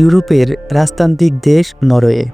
ইউরোপের রাজতান্ত্রিক দেশ নরওয়ে।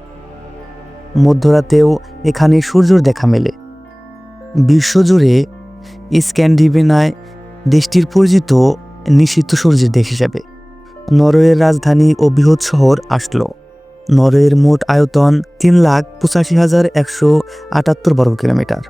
মধ্যরাতেও এখানে সূর্যর দেখা মেলে। বিশ্বজুড়ে স্ক্যান্ডিভেনায় দেশটির পরিচিত নিষিদ্ধ সূর্যের দেশ হিসাবে নরওয়ের রাজধানী ও বৃহৎ শহর আসলো। নরওয়ের মোট আয়তন তিন লাখ পঁচাশি হাজার একশো আটাত্তর বর্গ কিলোমিটার।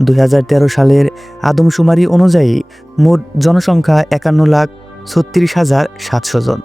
দু হাজার তেরো সালের আদমশুমারি অনুযায়ী মোট জনসংখ্যা একান্ন লাখ ছত্রিশ হাজার সাতশো জন।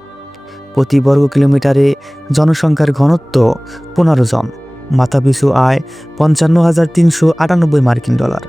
প্রতি বর্গ কিলোমিটারে জনসংখ্যার ঘনত্ব পনেরো জন। মাথাপিছু আয় পঞ্চান্ন হাজার তিনশো আটানব্বই মার্কিন ডলার।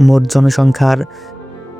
মোট জনসংখ্যার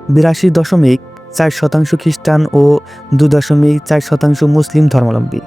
বিরাশি দশমিক চার শতাংশ খ্রিস্টান ও দু দশমিক চার শতাংশ মুসলিম ধর্মাবলম্বী।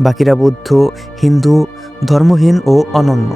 বাকিরা বৌদ্ধ, হিন্দু, ধর্মহীন ও অনন্য।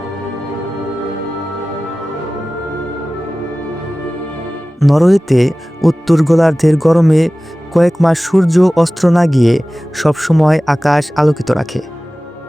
নরওয়েতে উত্তর গোলার্ধের গরমে কয়েক মাস সূর্য অস্ত্র না গিয়ে সবসময় আকাশ আলোকিত রাখে।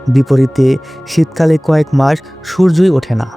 বিপরীতে শীতকালে কয়েক মাস সূর্যই ওঠে না।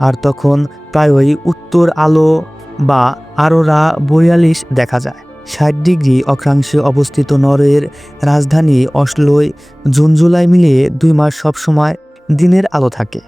আর তখন প্রায়ই উত্তর আলো বা আরোরা বরিয়ালিস দেখা যায়। ষাট ডিগ্রি অক্ষাংশে অবস্থিত নরওয়ের রাজধানী অসলোয় জুন জুলাই মিলিয়ে দুই মাস সবসময় দিনের আলো থাকে।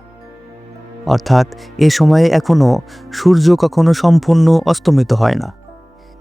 অর্থাৎ এ সময়ে এখনও সূর্য কখনো সম্পূর্ণ অস্তমিত হয় না।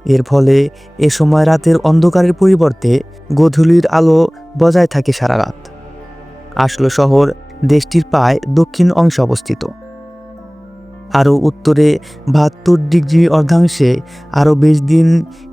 এর ফলে এ সময় রাতের অন্ধকারের পরিবর্তে গোধূলির আলো বজায় থাকে সারা রাত। আসলো শহর, দেশটির প্রায় দক্ষিণ অংশে অবস্থিত। আরও উত্তরে বাহাত্তর ডিগ্রি অর্ধাংশে আরও বেশ দিন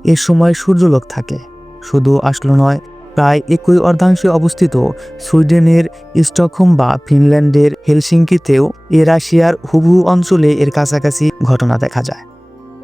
এ সময় সূর্যলোক থাকে। শুধু আসলো নয়, প্রায় একই অর্ধাংশে অবস্থিত সুইডেনের স্টকহোম বা ফিনল্যান্ডের হেলসিঙ্কিতেও এ রাশিয়ার হুবু অঞ্চলে এর কাছাকাছি ঘটনা দেখা যায়।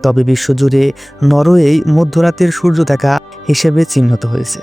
তবে বিশ্বজুড়ে নরওয়েই মধ্যরাতের সূর্য দেখা হিসেবে চিহ্নিত হয়েছে।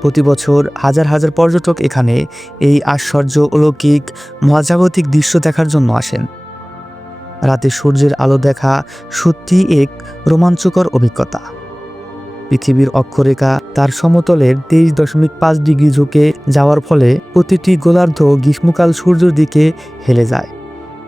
প্রতি বছর হাজার হাজার পর্যটক এখানে এই আশ্চর্য অলৌকিক, মহাজাগতিক দৃশ্য দেখার জন্য আসেন। রাতে সূর্যের আলো দেখা সত্যি এক রোমাঞ্চকর অভিজ্ঞতা। পৃথিবীর অক্ষরেখা তার সমতলের তেইশ দশমিক পাঁচ ডিগ্রি ঝুঁকে যাওয়ার ফলে প্রতিটি গোলার্ধ গ্রীষ্মকাল সূর্যের দিকে হেলে যায়,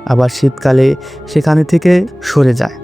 আবার শীতকালে সেখানে থেকে সরে যায়।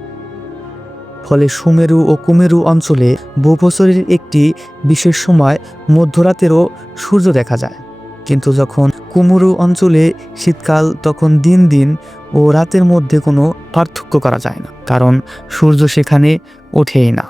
ফলে সুমেরু ও কুমেরু অঞ্চলে বহু বছরের একটি বিশেষ সময় মধ্যরাতেরও সূর্য দেখা যায়। কিন্তু যখন কুমুরু অঞ্চলে শীতকাল, তখন দিন দিন ও রাতের মধ্যে কোনো পার্থক্য করা যায় না, কারণ সূর্য সেখানে ওঠেই না।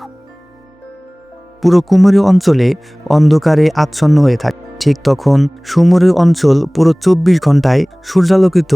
পুরো কুমুরু অঞ্চলে অন্ধকারে আচ্ছন্ন হয়ে থাকে। ঠিক তখন সুমরু অঞ্চল পুরো চব্বিশ ঘন্টায় সূর্যালোকিত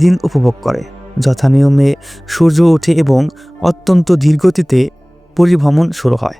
দিন উপভোগ করে। যথানিয়মে সূর্য ওঠে এবং অত্যন্ত ধীরগতিতে পরিভ্রমণ শুরু হয়।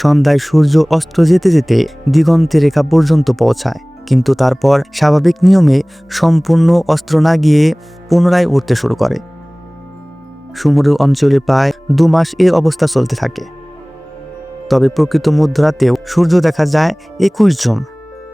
সন্ধ্যায় সূর্য অস্ত যেতে যেতে দিগন্তে রেখা পর্যন্ত পৌঁছায়, কিন্তু তারপর স্বাভাবিক নিয়মে সম্পূর্ণ অস্ত্র না গিয়ে পুনরায় উঠতে শুরু করে। সুমরু অঞ্চলে প্রায় দু মাস এ অবস্থা চলতে থাকে। তবে প্রকৃত মধ্যরাতেও সূর্য দেখা যায় একুশ জন।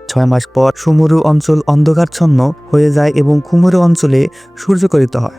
ছয় মাস পর সুমরু অঞ্চল অন্ধকারচ্ছন্ন হয়ে যায় এবং কুমরু অঞ্চলে সূর্যকরিত হয়।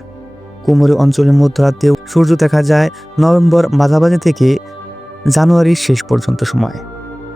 কুমরু অঞ্চলের মধ্যরাতেও সূর্য দেখা যায় নভেম্বর মাঝামাঝি থেকে জানুয়ারির শেষ পর্যন্ত সময়।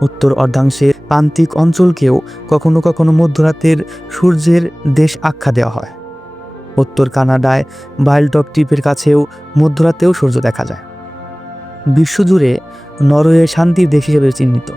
উত্তর অর্ধাংশের প্রান্তিক অঞ্চলকেও কখনো কখনো মধ্যরাতের সূর্যের দেশ আখ্যা দেওয়া হয়। উত্তর কানাডায় বাইলটপ টিপের কাছেও মধ্যরাতেও সূর্য দেখা যায়। বিশ্বজুড়ে নরওয়ে শান্তির দেশ হিসেবে চিহ্নিত।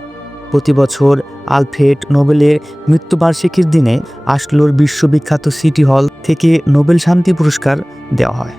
প্রতি বছর আলফ্রেড নোবেলের মৃত্যুবার্ষিকীর দিনে আসলোর বিশ্ববিখ্যাত সিটি হল থেকে নোবেল শান্তি পুরস্কার দেওয়া হয়।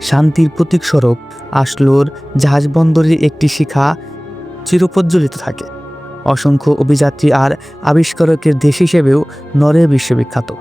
শান্তির প্রতীক স্বরূপ আসলোর জাহাজবন্দরের একটি শিখা চিরপ্রজ্বলিত থাকে। অসংখ্য অভিযাত্রী আর আবিষ্কারকের দেশ হিসেবেও নরওয়ে বিশ্ববিখ্যাত।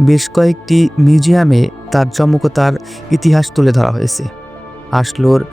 বেশ কয়েকটি মিউজিয়ামে তার চমকতার ইতিহাস তুলে ধরা হয়েছে। আসলোর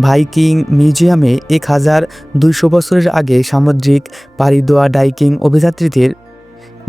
ভাইকিং মিউজিয়ামে এক হাজার দুইশো বছরের আগে সামুদ্রিক পাড়ি ডাইকিং অভিযাত্রীদের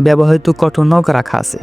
ব্যবহৃত কঠোর নৌকা রাখা আছে।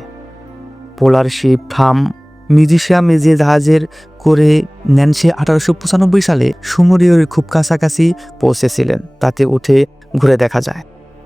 পোলার শিপ ফার্ম মিউজিয়ামে যে জাহাজের করে ন্যান্সি আঠারোশো পঁচানব্বই সালে সুমরীয় খুব কাছাকাছি পৌঁছেছিলেন, তাতে উঠে ঘুরে দেখা যায়।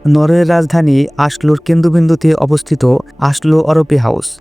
নরওয়ের রাজধানী আসলোর কেন্দ্রবিন্দুতে অবস্থিত আসলো অরপি হাউস।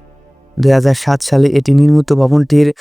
দুই হাজার সাত সালে এটি নির্মিত ভবনটির